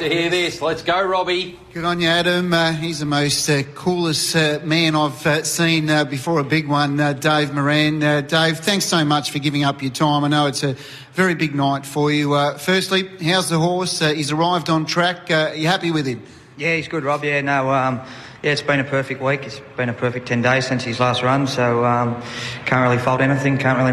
like to hear this. Let's go, Robbie. Good on you, Adam. Uh, he's the most uh, coolest uh, man I've uh, seen uh, before a big one, uh, Dave Moran. Uh, Dave, thanks so much for giving up your time. I know it's a very big night for you. Uh, firstly, how's the horse? Uh, he's arrived on track. Uh, are you happy with him? Yeah, he's good, Rob. Yeah, no, um, yeah, it's been a perfect week. It's been a perfect 10 days since his last run, so um, can't really fault anything, can't really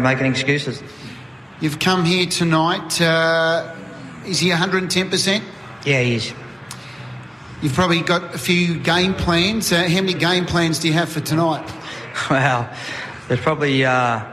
make any excuses. You've come here tonight. Uh, is he 110%? Yeah, he is. You've probably got a few game plans. Uh, how many game plans do you have for tonight? Well, there's probably uh,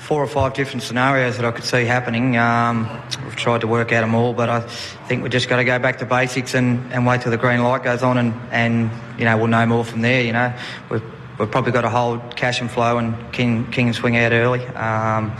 four or five different scenarios that I could see happening. Um, we've tried to work out them all, but I think we've just got to go back to basics and, and wait till the green light goes on, and, and you know we'll know more from there. You know, we've, we've probably got to hold Cash N Flow and king king and swing out early, um,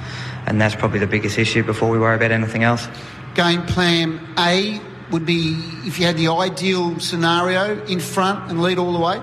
and that's probably the biggest issue before we worry about anything else. Game plan A would be if you had the ideal scenario in front and lead all the way.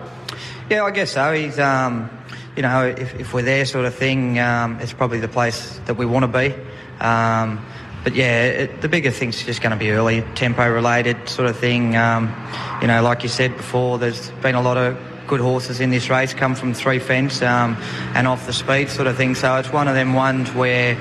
Yeah, I guess so. He's, um, you know, if, if we're there, sort of thing, um, it's probably the place that we want to be. Um, but yeah, it, the bigger thing's just going to be early, tempo related sort of thing. Um, you know, like you said before, there's been a lot of good horses in this race, come from three fence um, and off the speed sort of thing. So it's one of them ones where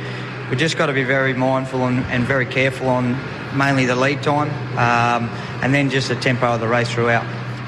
we just got to be very mindful and, and very careful on mainly the lead time um, and then just the tempo of the race throughout.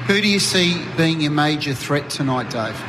Who do you see being your major threat tonight, Dave?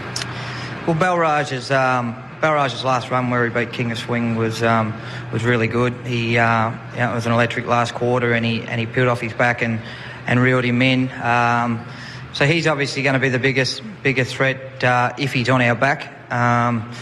Well, Belraj's um, Belraj's last run where he beat King of Swing was um, was really good. He uh, you know, it was an electric last quarter, and he and he peeled off his back and and reeled him in. Um, so he's obviously going to be the biggest biggest threat uh, if he's on our back. Um,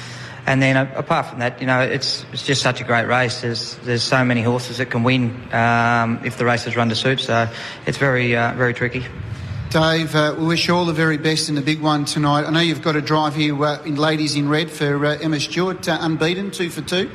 and then uh, apart from that, you know, it's it's just such a great race. There's there's so many horses that can win um, if the race is run to suit. So it's very uh, very tricky. Dave, uh, we wish you all the very best in the big one tonight. I know you've got a drive here uh, in ladies in red for uh, Emma Stewart, uh, unbeaten, two for two.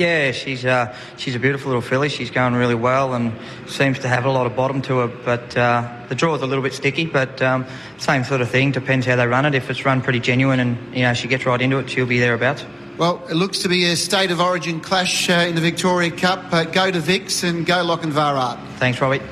Yeah, she's uh, she's a beautiful little filly. She's going really well and seems to have a lot of bottom to her. But uh, the draw is a little bit sticky. But um, same sort of thing. Depends how they run it. If it's run pretty genuine and you know she gets right into it, she'll be thereabouts. Well, it looks to be a state of origin clash uh, in the Victoria Cup. Uh, go to Vics and go Lochinvar Art. Thanks, Robbie.